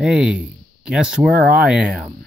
Hey, guess where I am?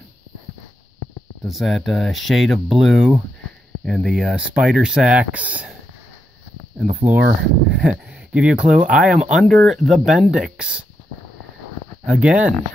Does that uh, shade of blue and the uh, spider sacks and the floor give you a clue? I am under the Bendix. Again,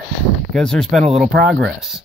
because there's been a little progress.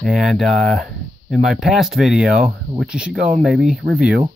And uh, in my past video, which you should go and maybe review,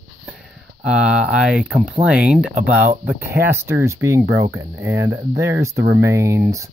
uh, I complained about the casters being broken. And there's the remains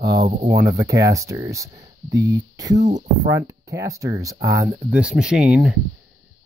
of one of the casters. The two front casters on this machine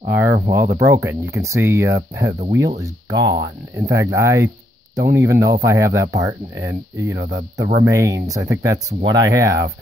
are, well, they're broken. You can see uh, the wheel is gone. In fact, I don't even know if I have that part. And, you know, the, the remains, I think that's what I have.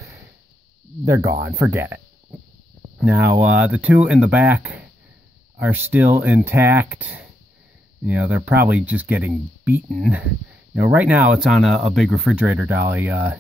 They're gone. Forget it. Now, uh, the two in the back are still intact. You know, they're probably just getting beaten. You know, right now it's on a, a big refrigerator dolly, uh,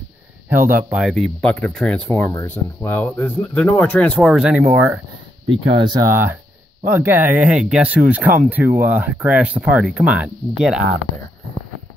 held up by the bucket of transformers. And, well, there's, there's no more transformers anymore because, uh, well, hey, guess who's come to uh, crash the party? Come on, get out of there.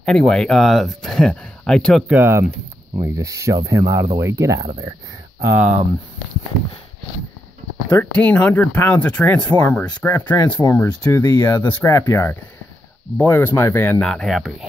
Anyway, uh, I took, um, let me just shove him out of the way. Get out of there. Um, 1,300 pounds of transformers, scrap transformers to the uh, the scrapyard. Boy, was my van not happy.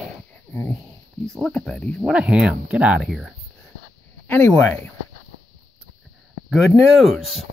He's look at that. He's what a ham. Get out of here. Anyway, good news.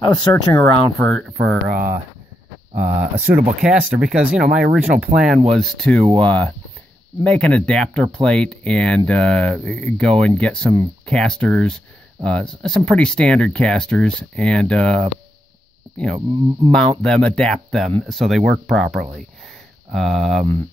I was searching around for for uh, uh, a suitable caster because you know my original plan was to uh, make an adapter plate and uh, go and get some casters uh, some pretty standard casters and, uh, you know, mount them, adapt them so they work properly. Um,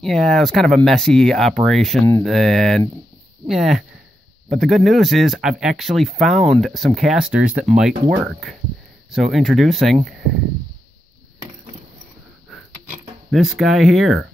yeah, it was kind of a messy operation and yeah. But the good news is I've actually found some casters that might work. So introducing this guy here.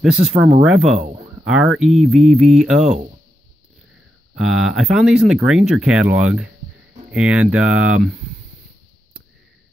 This is from Revvo, R-E-V-V-O. Uh, I found these in the Grainger catalog, and um,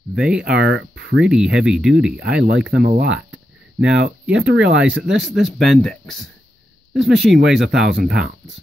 they are pretty heavy duty. I like them a lot. Now, you have to realize that this, this Bendix, this machine weighs a thousand pounds.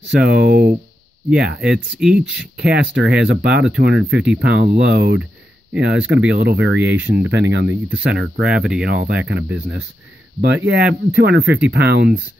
So, yeah, it's each caster has about a 250 pound load. You know, there's going to be a little variation depending on the, the center of gravity and all that kind of business. But yeah, 250 pounds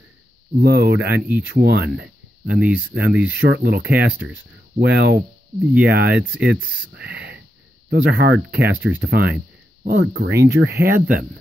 load on each one on these on these short little casters. Well, yeah, it's it's those are hard casters to find. Well, Grainger had them.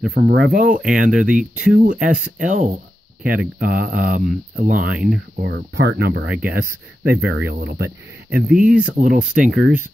They're from Revvo, and they're the 2SL uh, um, line, or part number, I guess. They vary a little bit. And these little stinkers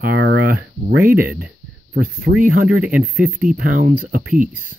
are uh, rated for 350 pounds apiece.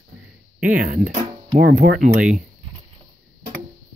And, more importantly,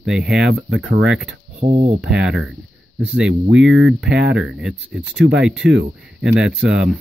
they have the correct hole pattern. This is a weird pattern. It's it's two by two, and that's um,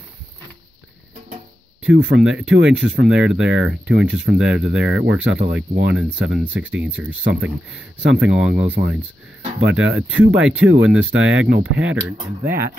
two from the two inches from there to there, two inches from there to there. It works out to like one and seven sixteenths or something, something along those lines. But uh, two by two in this diagonal pattern, and that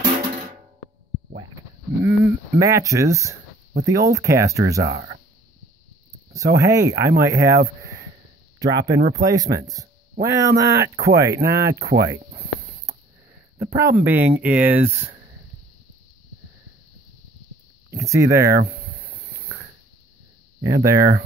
matches what the old casters are. So hey, I might have drop-in replacements. Well, not quite, not quite. The problem being is, you can see there, and there,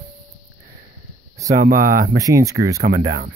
some uh, machine screws coming down.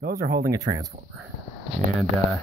Those are holding a transformer. And uh,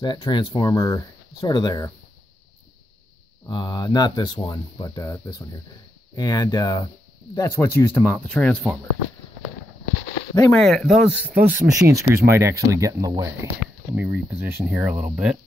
that transformer sort of there. Uh, not this one, but uh, this one here. And uh, that's what's used to mount the transformer. They might those those machine screws might actually get in the way. Let me reposition here a little bit.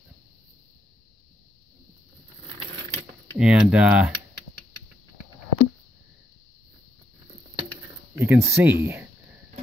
And you can see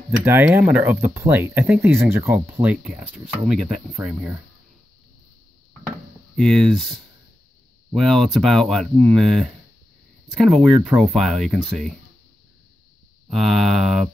the diameter of the plate. I think these things are called plate casters. So let me get that in frame here. Is well, it's about what? Mm, it's kind of a weird profile. You can see. Uh,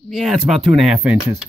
yeah, it's about two and a half inches.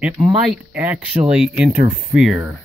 It might actually interfere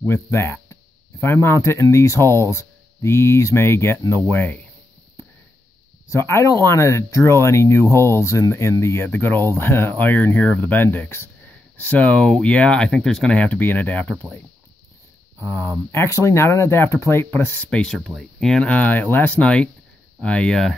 with that. If I mount it in these holes, these may get in the way. So I don't want to drill any new holes in in the uh, the good old uh, iron here of the Bendix. So yeah, I think there's going to have to be an adapter plate. Um, actually, not an adapter plate, but a spacer plate. And uh, last night, I uh,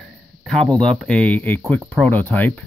cobbled up a, a quick prototype,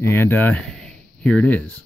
and uh, here it is.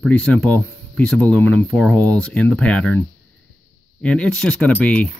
Pretty simple piece of aluminum, four holes in the pattern. And it's just going to be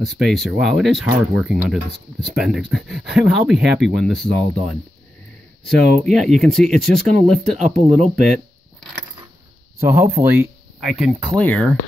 a spacer. Wow, it is hard working under this, this Bendix. I'll be happy when this is all done. So, yeah, you can see it's just going to lift it up a little bit. So hopefully I can clear,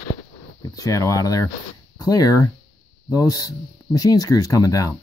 get the shadow out of there, clear those machine screws coming down.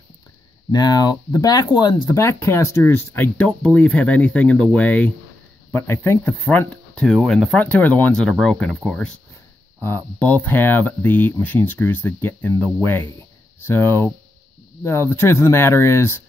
Now, the back ones, the back casters, I don't believe have anything in the way, but I think the front two, and the front two are the ones that are broken, of course, uh, both have the machine screws that get in the way. So, the truth of the matter is,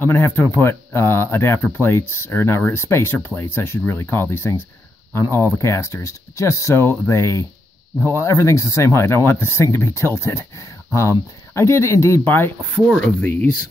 I'm going to have to put uh, adapter plates, or not, spacer plates, I should really call these things, on all the casters, just so they, well, everything's the same height. I don't want this thing to be tilted. Um, I did indeed buy four of these,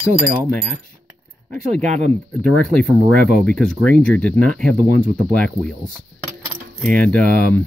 so they all match. I actually got them directly from Revvo because Grainger did not have the ones with the black wheels. And, um,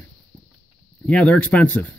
yeah, they're expensive.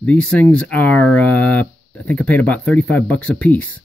These things are, uh, I think I paid about 35 bucks a piece.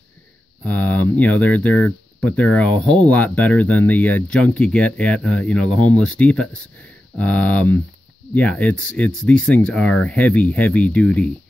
Um, you know, they're, they're but they're a whole lot better than the uh, junk you get at uh, you know the homeless depots. Um, yeah, it's it's these things are heavy, heavy duty.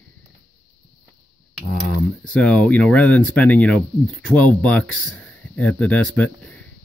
Um, so you know, rather than spending you know twelve bucks at the Despot,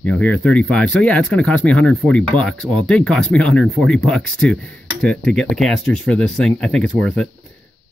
you know here thirty five. So yeah, it's going to cost me one hundred forty bucks. Well, it did cost me one hundred forty bucks to to to get the casters for this thing. I think it's worth it.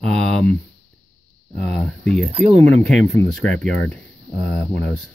Um, uh, the the aluminum came from the scrapyard uh, when I was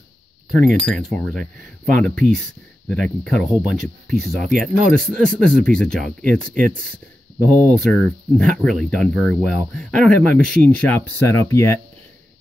turning in transformers, I found a piece that I can cut a whole bunch of pieces off. Yeah, notice this this is a piece of junk. It's it's the holes are not really done very well. I don't have my machine shop set up yet,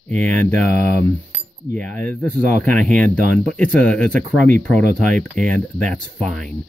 and um, yeah, this is all kind of hand done, but it's a it's a crummy prototype, and that's fine.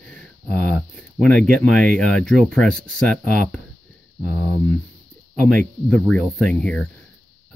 Uh, when I get my uh, drill press set up, um, I'll make the real thing here.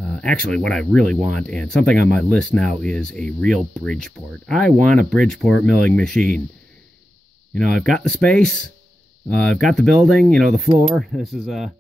Uh, actually, what I really want, and something on my list now, is a real Bridgeport. I want a Bridgeport milling machine. You know, I've got the space, uh, I've got the building, you know, the floor. This is a...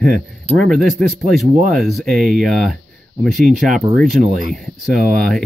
remember, this this place was a, uh, a machine shop originally. So, uh,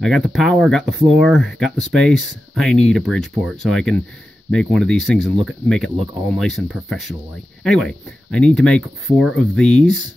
I got the power, got the floor, got the space. I need a Bridgeport so I can make one of these things and look make it look all nice and professional like. Anyway, I need to make four of these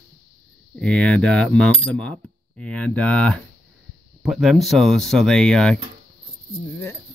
and uh, mount them up and uh, put them so so they uh,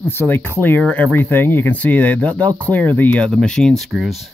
so they clear everything. You can see they they'll, they'll clear the uh, the machine screws.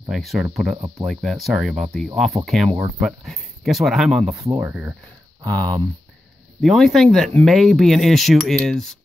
If I sort of put it up like that. Sorry about the awful cam work, but guess what? I'm on the floor here. Um, the only thing that may be an issue is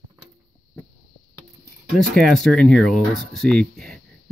this caster in here. We'll see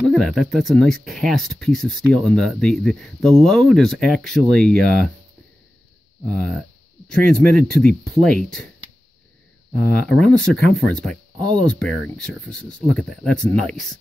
Look at that. that. That's a nice cast piece of steel. And the, the, the, the load is actually uh, uh, transmitted to the plate uh, around the circumference by all those bearing surfaces. Look at that. That's nice.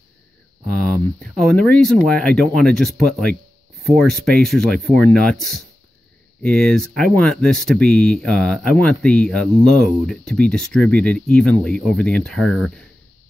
Um, oh, and the reason why I don't want to just put like four spacers, like four nuts, is I want this to be, uh, I want the uh, load to be distributed evenly over the entire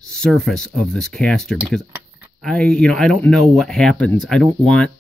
surface of this caster because I, you know, I don't know what happens. I don't want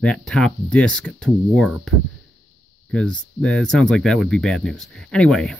that top disc to warp because it sounds like that would be bad news. Anyway,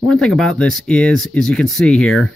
one thing about this is, as you can see here,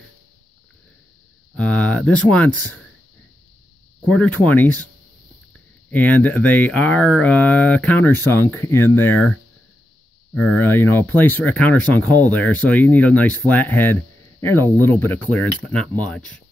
uh, this wants quarter 20s, and they are uh, countersunk in there, or, uh, you know, a place for a countersunk hole there, so you need a nice flat head. There's a little bit of clearance, but not much.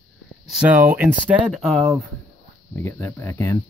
So instead of, let me get that back in,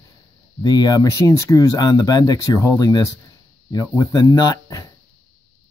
the uh, machine screws on the Bendix, you're holding this, you know, with the nut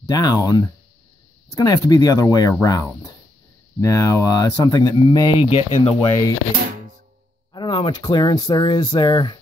down, it's going to have to be the other way around. Now, uh, something that may get in the way is, I don't know how much clearance there is there.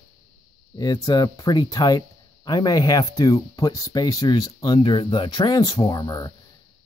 It's uh, pretty tight. I may have to put spacers under the transformer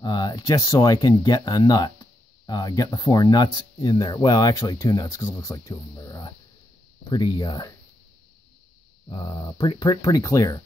uh, just so I can get a nut uh, get the four nuts in there. Well, actually two nuts because it looks like two of them are uh, pretty, uh, uh, pretty, pretty, pretty clear.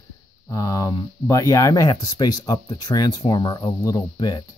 Um, but yeah, I may have to space up the transformer a little bit.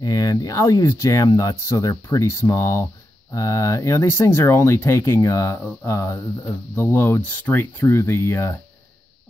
And I'll use jam nuts so they're pretty small. Uh, you know, these things are only taking uh, uh, the load straight through the uh,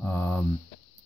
um,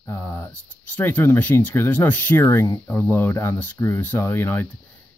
uh, straight through the machine screw. There's no shearing or load on the screw, so you know it,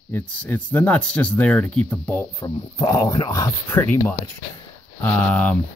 it's it's the nuts just there to keep the bolt from falling off, pretty much. Um,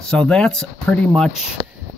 so that's pretty much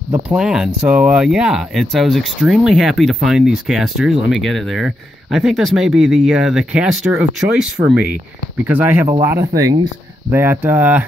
the plan. So uh, yeah, it's I was extremely happy to find these casters. Let me get it there. I think this may be the uh, the caster of choice for me because I have a lot of things that uh,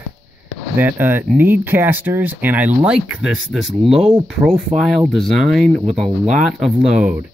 that uh, need casters, and I like this this low profile design with a lot of load.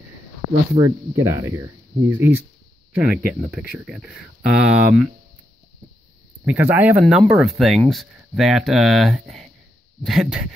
Rutherford, get out of here. He's he's trying to get in the picture again. Um, because I have a number of things that uh, that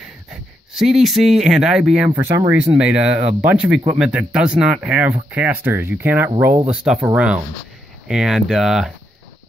CDC and IBM, for some reason, made a, a, bunch of equipment that does not have casters. You cannot roll the stuff around. And uh,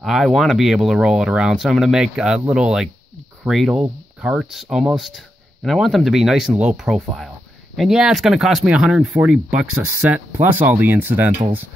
I want to be able to roll it around, so I'm going to make a little, like, cradle carts, almost. And I want them to be nice and low profile. And yeah, it's going to cost me 140 bucks a set, plus all the incidentals.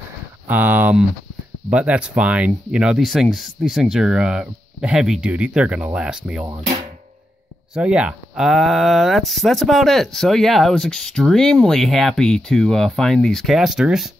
Um, but that's fine. You know, these things, these things are uh, heavy duty. They're going to last me a long time. So yeah, uh, that's that's about it. So yeah, I was extremely happy to uh, find these casters.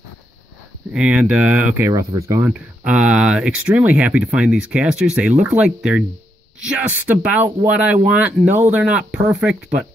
And uh, okay, Rutherford's gone. Uh, extremely happy to find these casters. They look like they're just about what I want. No, they're not perfect, but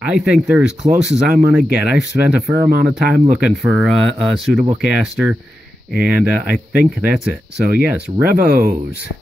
I think they're as close as I'm going to get. I've spent a fair amount of time looking for a suitable caster, and uh, I think that's it. So yes, Revvos.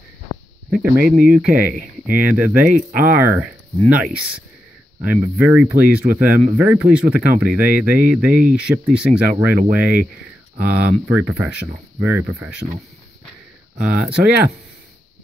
I think they're made in the UK, and they are nice. I'm very pleased with them. Very pleased with the company. They they they ship these things out right away. Um, very professional. Very professional. Uh, so yeah,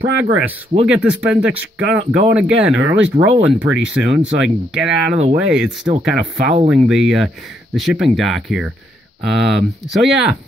progress. We'll get this Bendix go going again, or at least rolling pretty soon, so I can get out of the way. It's still kind of fouling the uh, the shipping dock here. Um, so yeah,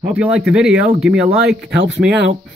hope you like the video. Give me a like, helps me out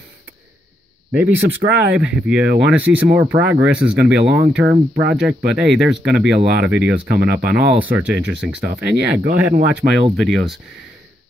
maybe subscribe if you want to see some more progress. It's going to be a long-term project, but hey, there's going to be a lot of videos coming up on all sorts of interesting stuff. And yeah, go ahead and watch my old videos.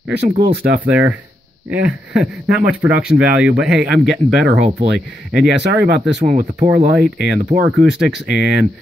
There's some cool stuff there. Yeah, not much production value, but hey, I'm getting better, hopefully. And yeah, sorry about this one with the poor light and the poor acoustics and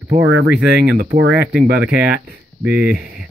the poor everything and the poor acting by the cat. Be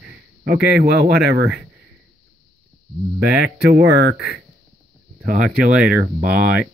okay, well, whatever. Back to work. Talk to you later. Bye.